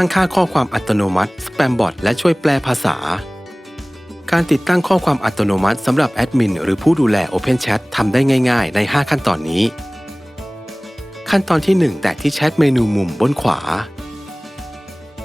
ตั้งค่าข้อความอัตโนมัติ Spam Bot และช่วยแปลภาษา การติดตั้งข้อความอัตโนมัติสำหรับแอดมินหรือผู้ดูแล Open Chat ทำได้ง่าย ๆ ใน 5 ขั้นตอนนี้ ขั้นตอนที่ 1 แตะที่แชทเมนูมุมบนขวา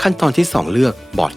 ขั้นตอนที่ 2 เลือก Bot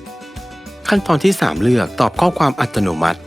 ขั้นตอนที่ 3 เลือกตอบข้อความอัตโนมัติ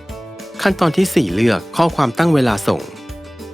ขั้นตอนที่ 4 เลือกข้อความตั้งเวลาส่ง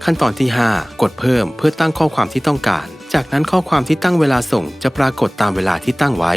ขั้นตอนที่ 5 กดเพิ่มเพื่อตั้งข้อความที่ต้องการ จากนั้นข้อความที่ตั้งเวลาส่งจะปรากฏตามเวลาที่ตั้งไว้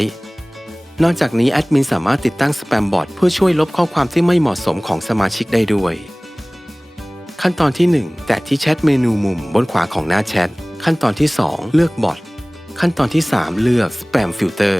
นอกจากนี้แอดมินสามารถติดตั้งสแปมบอทเพื่อช่วยลบข้อความที่ไม่เหมาะสมของสมาชิกได้ด้วย ขั้นตอนที่ 1 แตะที่แชทเมนูมุมบนขวาของหน้าแชท ขั้นตอนที่ 2 เลือกบอทขั้นตอนที่ 3 เลือก Spam Filter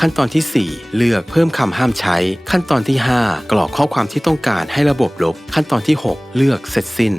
ขั้นตอนที่ 4 เลือกเพิ่มคำห้ามใช้ ขั้นตอนที่ 5 กรอกข้อความที่ต้องการให้ระบบลบ ขั้นตอนที่ 6 เลือกเสร็จสิ้น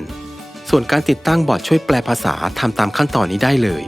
ส่วนการติดตั้งบอทช่วยแปลภาษาทำตามขั้นตอนนี้ได้เลย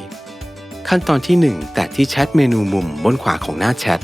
ขั้นตอนที่ 1 แตะที่แชทเมนูมุมบนขวาของหน้าแชท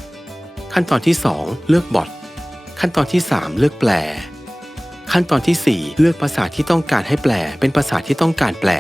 ขั้นตอนที่ 2 เลือกบอท ขั้นตอนที่ 3 เลือกแปล ขั้นตอนที่ 4 เลือกภาษาที่ต้องการให้แปล เป็นภาษาที่ต้องการแปล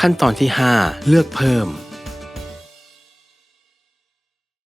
ขั้นตอนที่ 5 เลือกเพิ่ม